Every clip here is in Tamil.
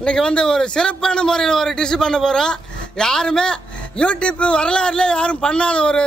இன்னைக்கு வந்து ஒரு சிறப்பான முறையில் ஒரு டிஷ் பண்ண போகிறோம் யாருமே யூடியூப் வரலாறுல யாரும் பண்ணாத ஒரு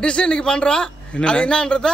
டிஷ் இன்னைக்கு பண்ணுறோம் அது என்னன்றத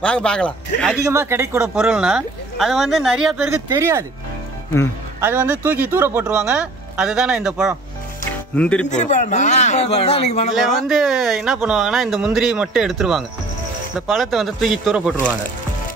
வாங்க பார்க்கலாம். அதிகமாக கிடைக்கூட பொருள்னா அது வந்து நிறைய பேருக்கு தெரியாது. ம். அது வந்து தூக்கி தூர போட்டுருவாங்க. அதுதானே இந்த பழம். முந்திரி பழம். இதில் வந்து என்ன பண்ணுவாங்கன்னா இந்த முந்திரி மட்டும் எடுத்துருவாங்க. இந்த பழத்தை வந்து தூக்கி தூர போட்டுருவாங்க.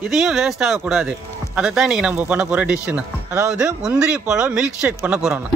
இதையும் வேஸ்ட் ஆகக்கூடாது. அதை தான் நம்ம பண்ண போகிற டிஷ்ஷுண்ணா அதாவது முந்திரி பழம் மில்க் ஷேக் பண்ண போகிறோம்ண்ணா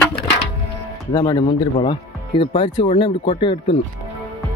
இதான் மாதிரி முந்திரி பழம். இது பறித்து உடனே இப்படி கொட்டை எடுத்துடணும்.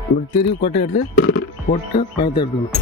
இப்படி திருவி கொட்டை எடுத்து கொட்டை பழத்தை எடுத்துக்கணும்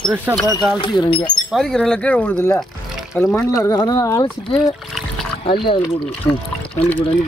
ஃப்ரெஷ்ஷாக பழத்தை அலசிக்கிறோம் இங்கே. பறிக்கிறதுல கீழே விழுதில்ல அதில் மண்ணில் இருக்கும். அதெல்லாம் அலசிட்டு அள்ளி அதில் போடுவோம். ம் அள்ளி போடு அள்ளி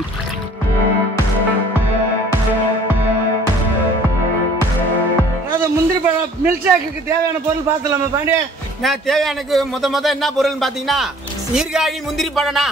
முந்திரி பழம் மில்க் ஷேக்குக்கு தேவையான பொருள் பார்த்துலாமா பாண்டிய நான் தேவையானுக்கு முத முத என்ன பொருள்னு பார்த்தீங்கன்னா சீர்காழி முந்திரி பழம்னா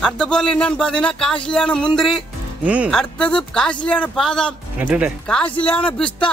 அடுத்த பொருள் என்னன்னு பார்த்தீங்கன்னா காஸ்ட்லியான முந்திரி. ம். அடுத்தது காஸ்ட்லியான பாதாம். காஸ்ட்லியான பிஸ்தா.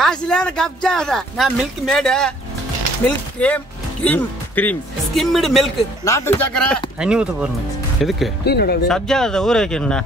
காஸ்ட்லியான கப்ஜா நான் Milkmaid milk cream cream cream skimmed milk நாட்டு சக்கரை. தண்ணி ஊற்ற போகிறோம் எதுக்கு? சப்ஜா அதை ஊற வைக்கணுண்ணா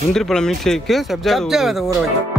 முந்திரி பழம் மில்க் ஷேக்கு சப்ஜா ஊற. வைக்கும்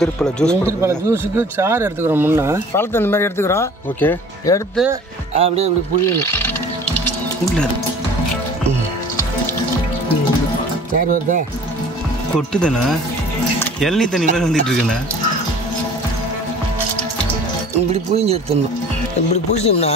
முந்திரி ஜூஸ் முந்திரி பழ ஜூஸுக்கு சாறு எடுத்துக்கிறோம் முன்ன. பழத்தை இந்த மாதிரி எடுத்துக்கிறோம். ஓகே. எடுத்து அப்படியே இப்படி புழியணும். இல்லை சாறு வருதா? கொட்டுதானே இளநீ தண்ணி மாதிரி வந்துட்டு இருக்குண்ணே. இப்படி புழிஞ்சு எடுத்துடணும். இப்படி புழிச்சோம்னா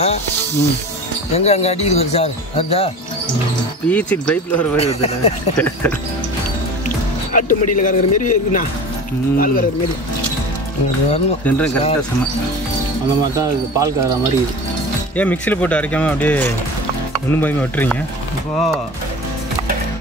எங்க அங்கே அடிக்குது பாரு சார் வருதா? பீச்சிட் பைப்பில் வர மாதிரி வருதுண்ணே. ஆட்டு மடியில் கறக்கிற மாரி இருக்குண்ணா. பால் மாரி வரணும் கரெக்டாக அந்த மாதிரி தான் இது பால் கறக்கிற மாதிரி இது. ஏன் மிக்சியில் போட்டு அரைக்காமல் அப்படியே ஒன்றும் பயமாக விட்டுறீங்க? இப்போது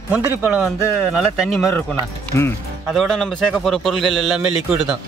முந்திரி பழம் வந்து நல்லா தண்ணி மாதிரி இருக்கும்ண்ணா ம். அதோட நம்ம சேர்க்க போகிற பொருள்கள் எல்லாமே லிக்விடு தான்.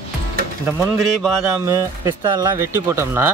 இந்த முந்திரி பாதாம் பிஸ்தாலாம் வெட்டி போட்டோம்னா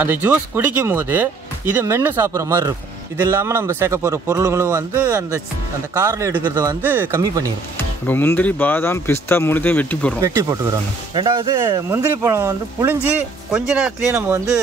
அந்த ஜூஸ் குடிக்கும் போது இது மென்று சாப்பிட்ற மாதிரி இருக்கும். இது இல்லாமல் நம்ம சேர்க்க போகிற பொருளுங்களும் வந்து அந்த அந்த காரில் எடுக்கிறத வந்து கம்மி பண்ணிடும் இப்போ முந்திரி பாதாம் பிஸ்தா மூணுத்தையும் வெட்டி போடுறோம். வெட்டி போட்டுக்கிறோம் ரெண்டாவது முந்திரி பழம் வந்து புழிஞ்சு கொஞ்ச நேரத்துலேயே நம்ம வந்து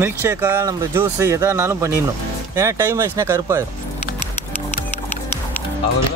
மில்க் ஷேக்காக நம்ம ஜூஸ் எதானாலும் பண்ணிடணும். ஏன்னா டைம் ஆயிடுச்சுன்னா கருப்பாயிரும்.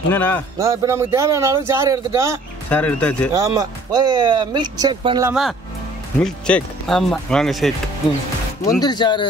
என்னண்ணா? நான் இப்போ நமக்கு தேவையான அளவு சாறு எடுத்துட்டோம் சார் எடுத்தாச்சு. ஆமாம் போய் மில்க் ஷேக் பண்ணலாமா? மில்க் ஷேக் ஆமாம் வாங்க ஷேக் முந்திரி சாறு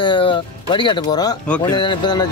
வடிகட்ட போகிறோம். ஒன்று இப்போ தானே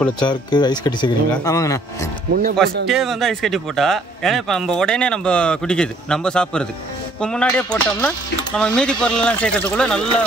பழச்சாருக்கு ஐஸ் கட்டி சேர்க்குறீங்களா? ஆமாங்கண்ணா. முன்னே ஃபஸ்ட்டே வந்து ஐஸ் கட்டி போட்டா ஏன்னா இப்போ நம்ம உடனே நம்ம குடிக்குது நம்ம சாப்பிட்றது. இப்போ முன்னாடியே போட்டோம்னா நம்ம மீதி பொருளெல்லாம் சேர்க்கறதுக்குள்ள நல்லா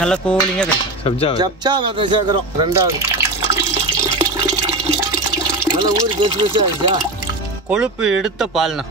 நல்லா கூலிங்காக கிடைக்கும். சப்ஜா சப்சா விதை சேர்க்குறோம் ரெண்டாவது. நல்லா ஊறி பேசி பேசி ஆயிடுச்சா? கொழுப்பு எடுத்த பால்ண்ணா.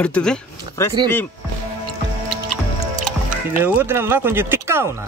அடுத்தது? ஃப்ரெஷ் க்ரீம் இது ஊற்றினோம்னா கொஞ்சம் திக்காகும்ண்ணா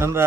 நம்ம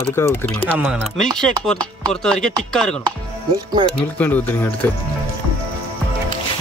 அதுக்காக ஊற்றுறீங்க ஆமாங்கண்ணா. மில்க் ஷேக் பொறுத்த பொறுத்த வரைக்கும் திக்காக இருக்கணும். மில்க் மேட் மில்க் பேண்ட் ஊற்றுறீங்க அடுத்து.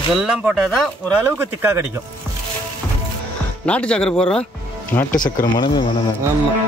இதெல்லாம் போட்டால் தான் ஓரளவுக்கு திக்காக கிடைக்கும். நாட்டு சக்கரை போடுறோம். நாட்டு சக்கரை மனமே மனமே. ஆமாம்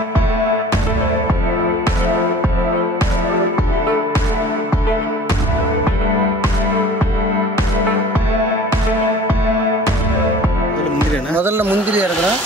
முதல்ல முந்திரி இறக்குறோம்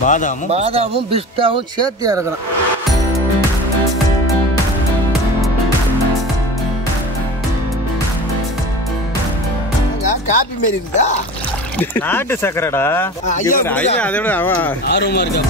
பாதாமும் பாதாமும் பிஸ்தாவும் சேர்த்து இறக்குறோம் காப்பி மாரி இருக்குதா? நாட்டு சக்கரைடா. ஐயா ஐயா. அதை விட அவன் ஆர்வமாக இருக்கா?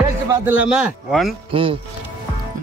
டேஸ்ட் பார்த்துலாமா ஒன் ம்.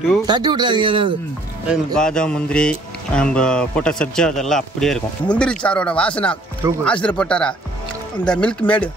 டூ தட்டி விட்றாதீங்க ஏதாவது. பாதாம் முந்திரி நம்ம போட்ட சப்ஜி அதெல்லாம் அப்படியே இருக்கும். முந்திரி சாரோட வாசனை ஆசிரியர் போட்டாரா? அந்த மில்க் மேடு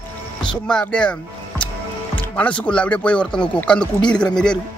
சும்மா அப்படியே மனசுக்குள்ள அப்படியே போய் ஒருத்தவங்க உட்காந்து குடி இருக்கிற மாதிரியே இருக்கு.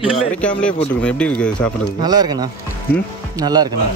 இல்லை. அரைக்காமலே போட்டுருக்கோம் எப்படி இருக்குது சாப்பிட்றதுக்கு? நல்லா இருக்குண்ணா. ம்? நல்லா இருக்குண்ணா.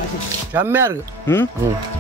செம்மையா இருக்கு. ம்?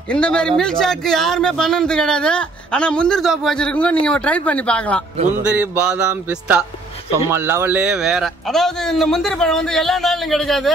இந்த மாதிரி மில்க் ஷேக் யாருமே பண்ணது கிடையாது. ஆனா முந்திரி தோப்பு வச்சிருக்கவங்க நீங்க ட்ரை பண்ணி பார்க்கலாம். முந்திரி பாதாம் பிஸ்தா. சும்மா லெவலே வேற. அதாவது இந்த முந்திரி பழம் வந்து எல்லா நாளிலும் கிடைக்காது.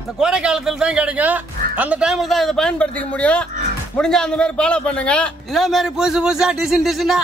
இந்த கோடை காலத்தில் தான் கிடைக்கும். அந்த டைமில் தான் இதை பயன்படுத்திக்க முடியும். முடிஞ்சா அந்த மாதிரி ஃபாலோ பண்ணுங்க. இதே மாதிரி புதுசு புதுசா டிசைன் டிசைனா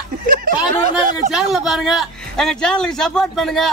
பார்க்கணும்னா எங்க சேனல்ல பாருங்க. எங்க சேனலுக்கு சப்போர்ட் பண்ணுங்க.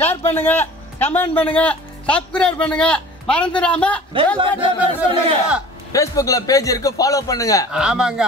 ஷேர் பண்ணுங்க. கமெண்ட் பண்ணுங்க. சப்ஸ்கிரைப் பண்ணுங்க. மறந்துடாம ஃபேஸ்புக்ல பேஜ் இருக்கு. ஃபாலோ பண்ணுங்க. ஆமாங்க.